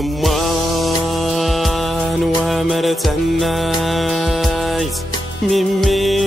أمان ومرت النايت ممي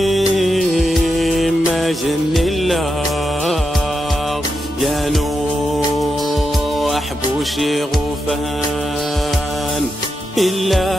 ما جن الله. يا نوح بوشي غفان إلا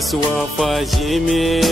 سوى فاجمين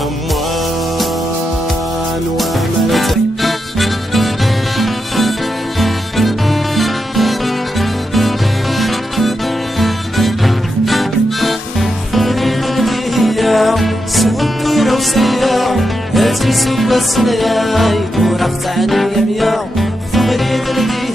سوى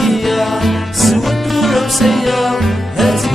هي سوى الدورة وسيا هاتي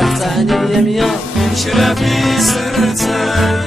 اختعني يميا شرافي سرتا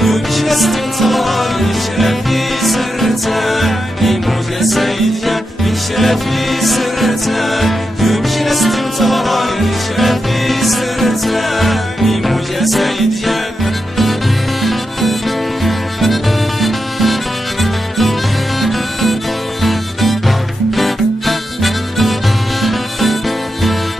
يمشي استنطار شرافي سرتا يموت يا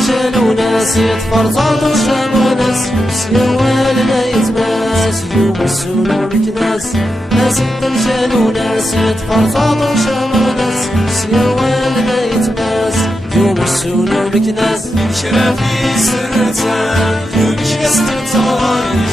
نسيت فرطاط وشام وناس سيوال ما يتماس يوم السنون كناس ناس التمشان وناسيت فرطاط وشام وناس سيوال ما يتماس يوم السنون كناس شرافي سرتان يوم شكستان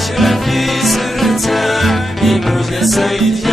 شرافي سرتان يموت يا سيدي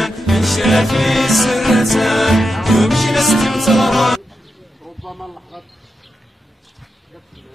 شرافي سرتان يوم شكستان ربما اللحظات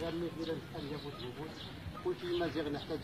غير مثيرا الالياف والجهود كل شيء مزيغ نحتاج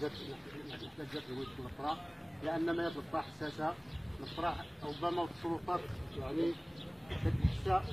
نحتاج الود الافراح لأن ما يطلب حساسه الافراح ربما السلطات يعني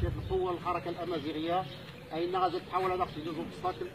في القوه الحركه الامازيغيه اي انها تتحول إلى جزء مستقل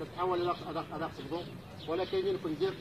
تتحول إلى اداء صبغو ولكن يمكن ندير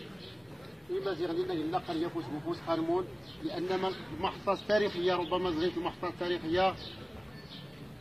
المزيغ ديالنا الا قد يفوز بفوز قانون لأن المحطه التاريخيه ربما زغيت المحطه التاريخيه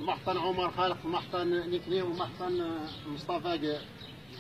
محطن عمر خالق محطن نكني ومحطن مصطفى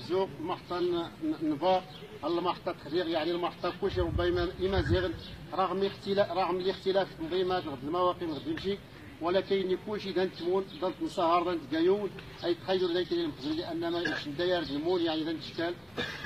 زوف محطن نفا المحطة تخدير يعني المحطة كلشي ربما إما زيغن رغم اختلاف رغم الاختلاف في التنظيمات غد المواقع غد يمشي ولكن كلشي دان تمون دان نصهر دان تقايون أي تخيل ذلك المخزن لأن ما يمشي داير المون يعني دان تشكال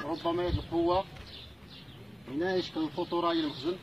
ربما يد القوة هنا يشكل الخطورة المخزن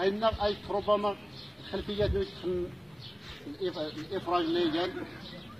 أي أي ربما الخلفيات الافراج اللي قال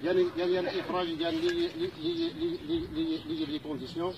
يعني يعني الافراج قال لي لي لي لي لي لي كونديسيون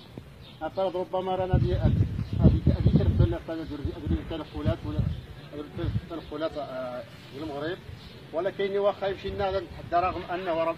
افرض ربما رانا دي هذيك هذيك التنقلات ولا التنقلات في المغرب ولكن واخا يمشي لنا نتحدى رغم انه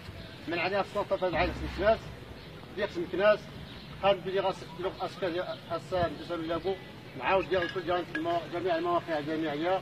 من عندنا السلطه تدعي مكناس ديك مكناس قال بلي غاس اسكا اسان تسلموا نعاود ديال جميع المواقع الجامعيه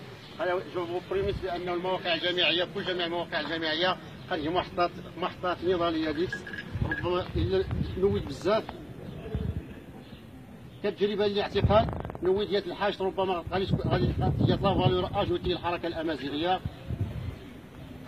جو بريميس بان المواقع الجامعيه كل جميع المواقع الجامعيه هذه محطات محطات نضالية ديكس ربما نويت بزاف. كتجربه للاعتقال. نويت ديال الحاج ربما غادي غادي ديال لا فالور اجوتي الحركة الأمازيغية.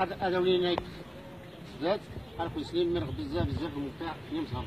قد ادوني بزاف. عرفوا سنين مرغ بزاف بزاف الموقع. يمسهم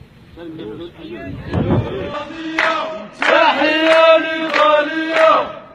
تحية لغالية.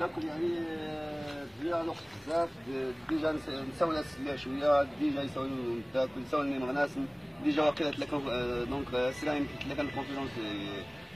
ناكل يعني فيها الوقت بزاف ديجا نساو ناس شوية ديجا يساو ناكل يساو مغناسم ديجا واقيلا تلاقى دونك سلايم تلاقى الكونفيرونس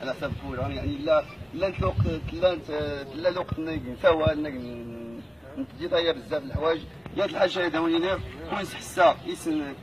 على حساب الكورة. يعني لا لا الوقت لا لا الوقت نساوها نتجي طايا بزاف الحوايج. يا الحاجة داونينير كون حسا يسن.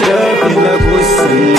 كافي مكوسن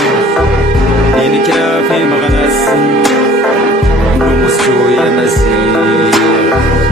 دين كافي مغنسن ومستو يا مسير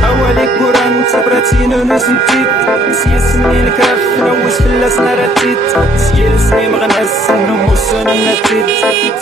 أولي كوران تبرتين نسنتيت سيل سمي الكاف نوس فلاس نرتيت سيل سمي مغنسن ومسو نتيت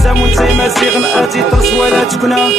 سامون تاي مازيغ نأتي ترس ولا تكنا.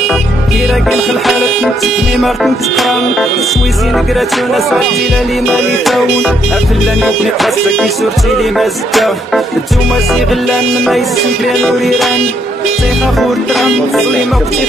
كيرا كين خل حالة نتكمي مارت نتقران سويزي نقراتو ناس عديلا لي مالي فاون افلان يوبني قصة كي صورتي لي ما زتا انتوما زيغلان من ما يسوي كريان وريران سيخا خور درام صليمة وقتي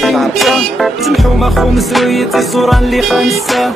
تمحو ما خو مزرويتي صورة اللي خامسة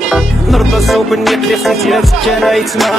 نرضى صوب النيق اللي خسيتي لا تكانا يتما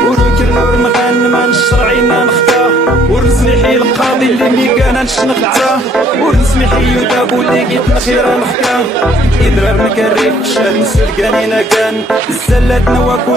وروك النور نغان ما نشرعينا نختا ورزني حي القاضي اللي ميقانا نشنقتا ورزمي حي يودا اللي قيت نخيرا نختا إدرار مكريف شاه نسرقانينا كان الزلات نواك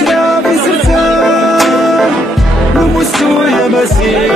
كلابي سرتان نموسو يا مسيح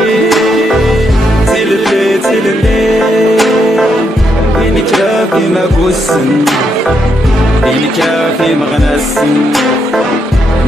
مغناس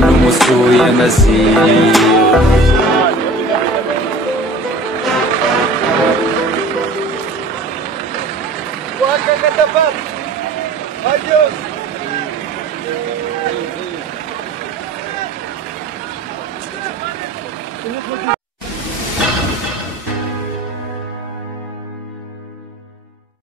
نموسو يا مسيح